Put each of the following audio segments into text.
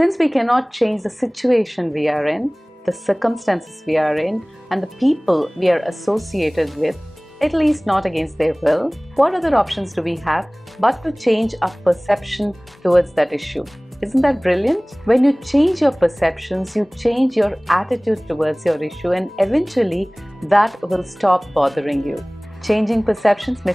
Since we cannot change the situation we are in, the circumstances we are in, and the people we are associated with, at least not against their will, what other options do we have but to change our perception towards that issue? Isn't that brilliant? When you change your perceptions, you change your attitude towards your issue, and eventually that will stop bothering you. Changing perceptions may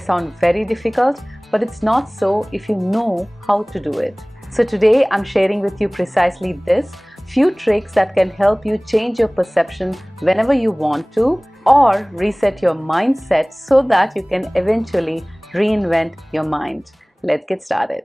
sound very difficult, but it's not so if you know how to do it. So, today I'm sharing with you precisely this few tricks that can help you change your perception whenever you want to or reset your mindset so that you can eventually reinvent your mind. Let's get started.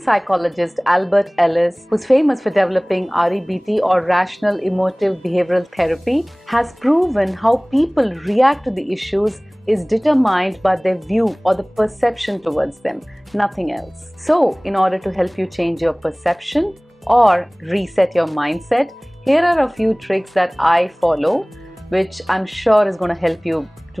Psychologist Albert Ellis, who's famous for developing REBT or Rational Emotive Behavioral Therapy, has proven how people react to the issues is determined by their view or the perception towards them, nothing else. So, in order to help you change your perception or reset your mindset, here are a few tricks that I follow, which I'm sure is going to help you to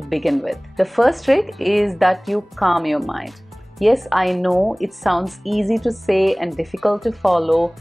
begin with. The first trick is that you calm your mind. Yes, I know it sounds easy to say and difficult to follow,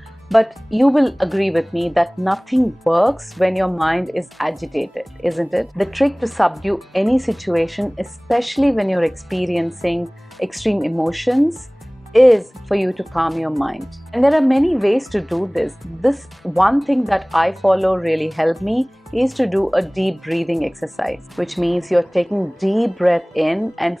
but you will agree with me that nothing works when your mind is agitated, isn't it? The trick to subdue any situation, especially when you're experiencing extreme emotions, is for you to calm your mind. And there are many ways to do this. This one thing that I follow really helped me is to do a deep breathing exercise, which means you're taking deep breath in and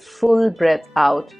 full breath out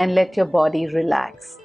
and let your body relax.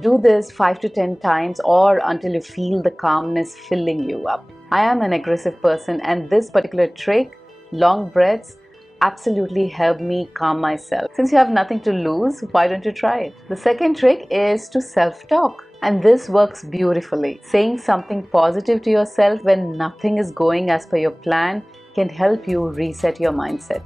Do this 5 to 10 times or until you feel the calmness filling you up. I am an aggressive person, and this particular trick, long breaths, absolutely help me calm myself. Since you have nothing to lose, why don't you try it? The second trick is to self talk. And this works beautifully. Saying something positive to yourself when nothing is going as per your plan can help you reset your mindset.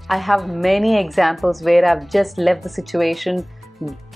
I have many examples where I've just left the situation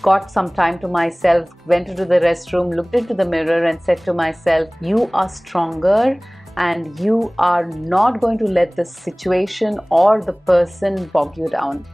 got some time to myself, went into the restroom, looked into the mirror, and said to myself, You are stronger and you are not going to let the situation or the person bog you down.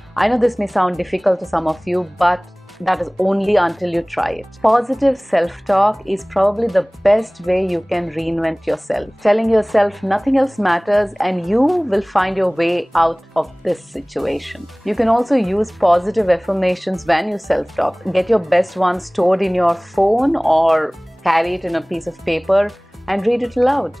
I know this may sound difficult to some of you, but that is only until you try it. Positive self talk is probably the best way you can reinvent yourself. Telling yourself nothing else matters and you will find your way out of this situation. You can also use positive affirmations when you self talk. Get your best ones stored in your phone or carry it in a piece of paper and read it aloud.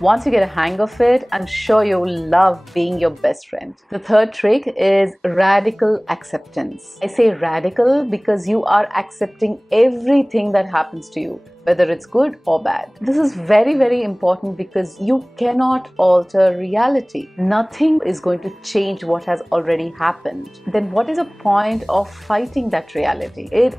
Once you get a hang of it, I'm sure you'll love being your best friend. The third trick is radical acceptance. I say radical because you are accepting everything that happens to you whether it's good or bad. This is very, very important because you cannot alter reality. Nothing is going to change what has already happened. Then, what is the point of fighting that reality? It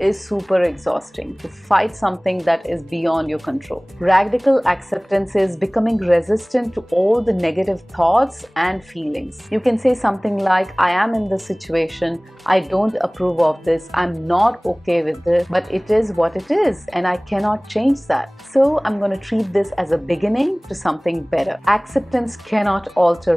is super exhausting to fight something that is beyond your control. Radical acceptance is becoming resistant to all the negative thoughts and feelings. You can say something like, I am in this situation, I don't approve of this, I'm not okay with this, but it is what it is, and I cannot change change that. So I'm going to treat this as a beginning to something better. Acceptance cannot alter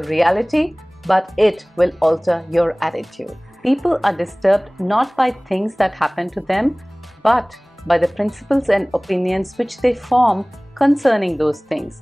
reality, but it will alter your attitude. People are disturbed not by things that happen to them, but by the principles and opinions which they form concerning those things.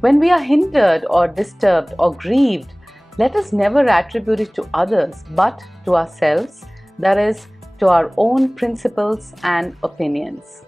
When we are hindered or disturbed or grieved, let us never attribute it to others but to ourselves, that is, to our own principles and opinions.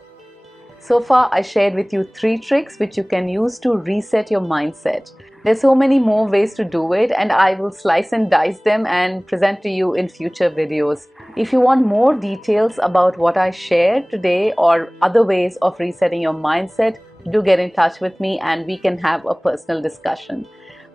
So far, I shared with you three tricks which you can use to reset your mindset. There's so many more ways to do it, and I will slice and dice them and present to you in future videos. If you want more details about what I shared today or other ways of resetting your mindset, do get in touch with me and we can have a personal discussion.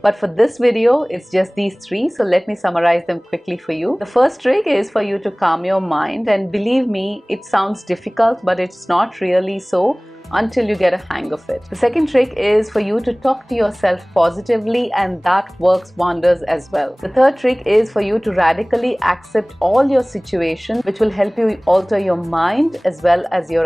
But for this video, it's just these three. So let me summarize them quickly for you. The first trick is for you to calm your mind. And believe me, it sounds difficult, but it's not really so until you get a hang of it. The second trick is for you to talk to yourself positively, and that works wonders as well. The third trick is for you to radically accept all your situation which will help you alter your mind as well as your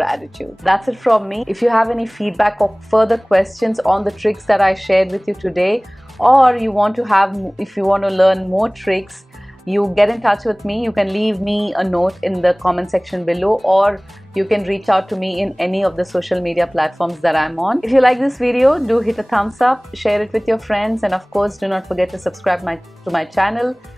attitude. That's it from me. If you have any feedback or further questions on the tricks that I shared with you today, or you want to have, if you want to learn more tricks, you get in touch with me, you can leave me a note in the comment section below or you can reach out to me in any of the social media platforms that I'm on. If you like this video, do hit a thumbs up, share it with your friends and of course do not forget to subscribe my, to my channel.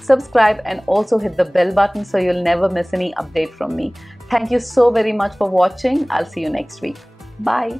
Subscribe and also hit the bell button so you'll never miss any update from me. Thank you so very much for watching. I'll see you next week. Bye.